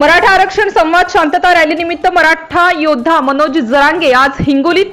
मराठा आरक्षण संवाद शांतता रॅलीनिमित्त मराठा योद्धा मनोज जरांगे आज हिंगोलीत.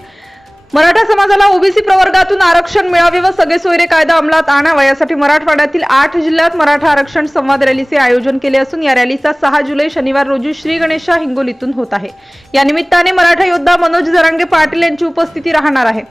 मराठा समाजाला ओबीसी प्रवर्गातून आरक्षण मिळावे व सगळे सोयरे कायदा अंमलात आणावा यासाठी मराठवाड्यातील आठ जिल्ह्यात मराठा आरक्षण संवाद रॅलीचे आयोजन केले असून या रॅलीचा सहा जुलै शनिवार रोजी श्री गणेशा हिंगोलीतून होत आहे. या निमित्ताने मराठा योद्धा मनोज जरांगे पाटील यांची उपस्थिती राहणार आहे.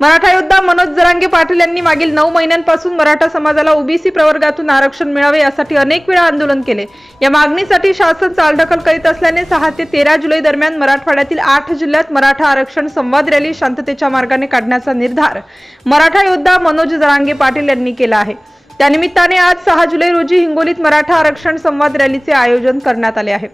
मराठा योद्धा मनोज जरांगे पाटील यांनी मागील नऊ महिन्यांपासून मराठा समाजाला ओबीसी प्रवर्गातून आरक्षण मिळावे यासाठी अनेक वेळा आंदोलन केले. या मागणीसाठी शासन चालढकल करीत असल्याने सहा ते तेरा जुलै दरम्यान मराठवाड्यातील आठ जिल्ह्यात मराठा आरक्षण संवाद रॅली शांततेच्या मार्गाने काढण्याचा निर्धार मराठा योद्धा मनोज जरांगे पाटील यांनी केला आहे. त्यानिमित्ताने आज सहा जुलै रोजी हिंगोलीत मराठा आरक्षण संवाद रॅलीचे आयोजन करण्यात आले आहे.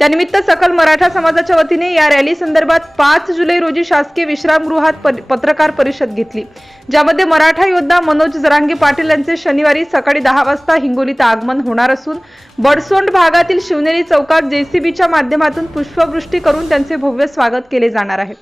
त्यानिमित्त सकल मराठा समाजाच्या वतीने या रॅली संदर्भात पाच जुलै रोजी शासकीय विश्रामगृहात पत्रकार परिषद घेतली. ज्यामध्ये मराठा योद्धा मनोज जरांगे पाटील यांचे शनिवारी सकाळी दहा वाजता हिंगोलीत आगमन होणार असून बडसोंड भागातील शिवनेरी चौकात जेसीबीच्या माध्यमातून पुष्पवृष्टी करून त्यांचे भव्य स्वागत केले जाणार आहे.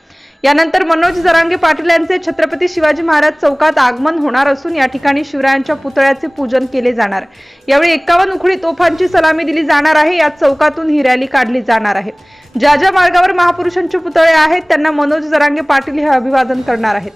यानंतर मनोज जरांगे पाटील यांचे छत्रपती शिवाजी महाराज चौकात आगमन होणार असून या ठिकाणी शिवरायांच्या पुतळ्याचे पूजन केले जाणार. यावेळी एकावन्न उखळी तोफांची सलामी दिली जाणार आहे. या चौकातून ही रॅली काढली जाणार आहे. ज्या ज्या मार्गावर महापुरुषांचे पुतळे आहेत त्यांना मनोज जरांगे पाटील हे अभिवादन करणार आहेत.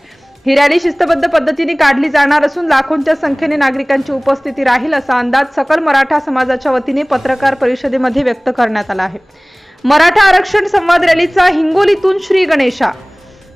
ही रॅली शिस्तबद्ध पद्धतीने काढली जाणार असून लाखोंच्या संख्येने नागरिकांची उपस्थिती राहील असा अंदाज सकल मराठा समाजाच्या वतीने पत्रकार परिषदेमध्ये व्यक्त करण्यात आला आहे. मराठा आरक्षण संवाद रॅलीचा हिंगोलीतून श्री गणेशा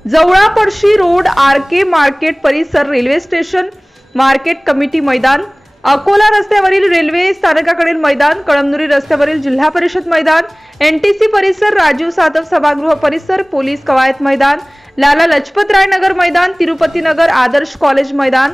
जवळापडशी रोड आर के मार्केट परिसर रेल्वे स्टेशन मार्केट कमिटी मैदान अकोला रस्त्यावरील रेल्वे स्थानकाकडील मैदान कळमनुरी रस्त्यावरील जिल्हा परिषद मैदान एनटीसी परिसर राजीव सातव सभागृह परिसर पोलीस कवायत मैदान लाला लजपतराय नगर मैदान तिरुपती नगर आदर्श कॉलेज मैदान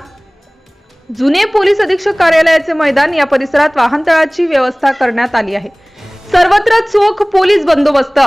जुने पोलीस अधीक्षक कार्यालयाचे मैदान या परिसरात वाहनतळाची व्यवस्था करण्यात आली आहे. सर्वत्र चोख पोलीस बंदोबस्त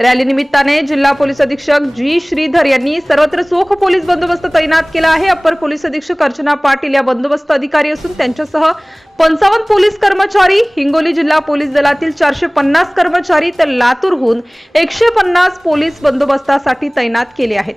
रॅली निमित्ताने जिल्हा पोलीस अधीक्षक जी श्रीधर यांनी सर्वत्र चोख पोलीस बंदोबस्त तैनात केला आहे. अप्पर पोलीस अधीक्षक अर्चना पाटील या बंदोबस्त अधिकारी असून त्यांच्यासह पंचावन्न पोलीस कर्मचारी हिंगोली जिल्हा पोलीस दलातील चारशे पन्नास कर्मचारी तर लातूरहून एकशे पन्नास पोलीस बंदोबस्तासाठी तैनात केले आहेत.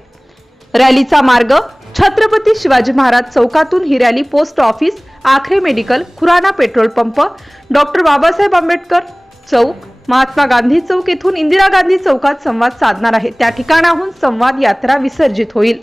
रॅलीचा मार्ग छत्रपती शिवाजी महाराज चौकातून ही rally post office Akhare medical Khurana petrol pump doctor Babasaheb Ambedkar चौक महात्मा गांधी चौक येथून इंदिरा गांधी चौकात संवाद साधणार आहे. त्या ठिकाणाहून संवाद यात्रा विसर्जित होईल.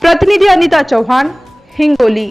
प्रतिनिधी अनिता चव्हाण हिंगोली.